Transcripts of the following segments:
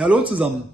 Ja, hallo zusammen.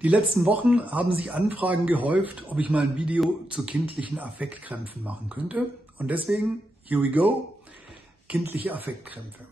Die letzten Wochen haben sich Anfragen gehäuft, ob ich mal ein Video zu kindlichen Affektkrämpfen machen könnte. Und deswegen, here we go, kindliche Affektkrämpfe.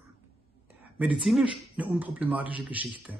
Medizinisch eine unproblematische Geschichte,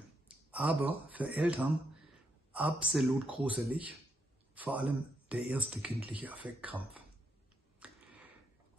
aber für Eltern absolut gruselig, vor allem der erste kindliche Affektkrampf.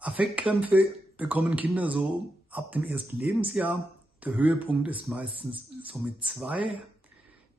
Affektkrämpfe bekommen Kinder so ab dem ersten Lebensjahr. Der Höhepunkt ist meistens so mit zwei,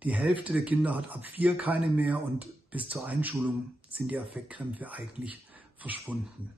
die Hälfte der Kinder hat ab vier keine mehr und bis zur Einschulung sind die Affektkrämpfe eigentlich verschwunden.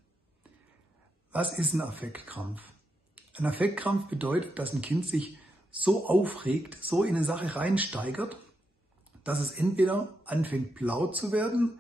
Was ist ein Affektkrampf? Ein Affektkrampf bedeutet, dass ein Kind sich so aufregt, so in eine Sache reinsteigert, dass es entweder anfängt blau zu werden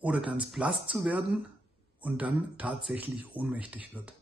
oder ganz blass zu werden und dann tatsächlich ohnmächtig wird.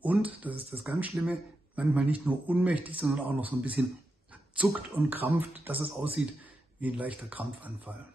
Und, das ist das ganz Schlimme, manchmal nicht nur ohnmächtig, sondern auch noch so ein bisschen zuckt und krampft, dass es aussieht wie ein leichter Krampfanfall.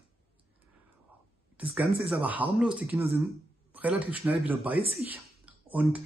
Das Ganze ist aber harmlos, die Kinder sind relativ schnell wieder bei sich und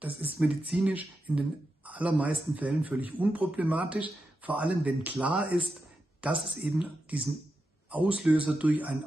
das ist medizinisch in den allermeisten Fällen völlig unproblematisch, vor allem wenn klar ist, dass es eben diesen Auslöser durch, ein,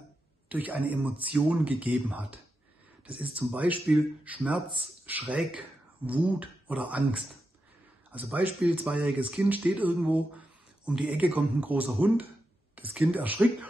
durch eine Emotion gegeben hat. Das ist zum Beispiel Schmerz, Schreck, Wut oder Angst. Also Beispiel, zweijähriges Kind steht irgendwo um die Ecke kommt ein großer Hund, das Kind erschrickt,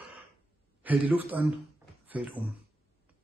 hält die Luft an, fällt um.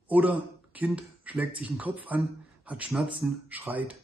Oder Kind schlägt sich den Kopf an, hat Schmerzen, schreit,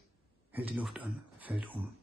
hält die Luft an, fällt um.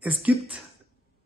Es gibt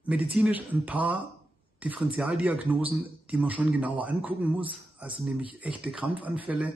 medizinisch ein paar Differentialdiagnosen, die man schon genauer angucken muss, also nämlich echte Krampfanfälle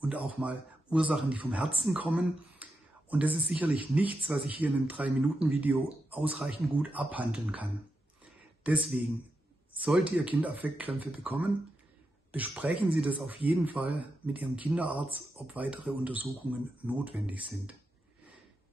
und auch mal Ursachen, die vom Herzen kommen. Und das ist sicherlich nichts, was ich hier in einem 3-Minuten-Video ausreichend gut abhandeln kann. Deswegen, sollte Ihr Kind Affektkrämpfe bekommen, besprechen Sie das auf jeden Fall mit Ihrem Kinderarzt, ob weitere Untersuchungen notwendig sind.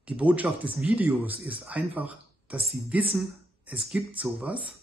Die Botschaft des Videos ist einfach, dass Sie wissen, es gibt sowas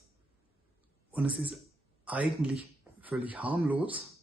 und es ist eigentlich völlig harmlos.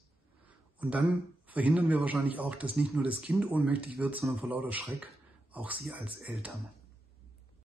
Und dann verhindern wir wahrscheinlich auch, dass nicht nur das Kind ohnmächtig wird, sondern vor lauter Schreck auch Sie als Eltern.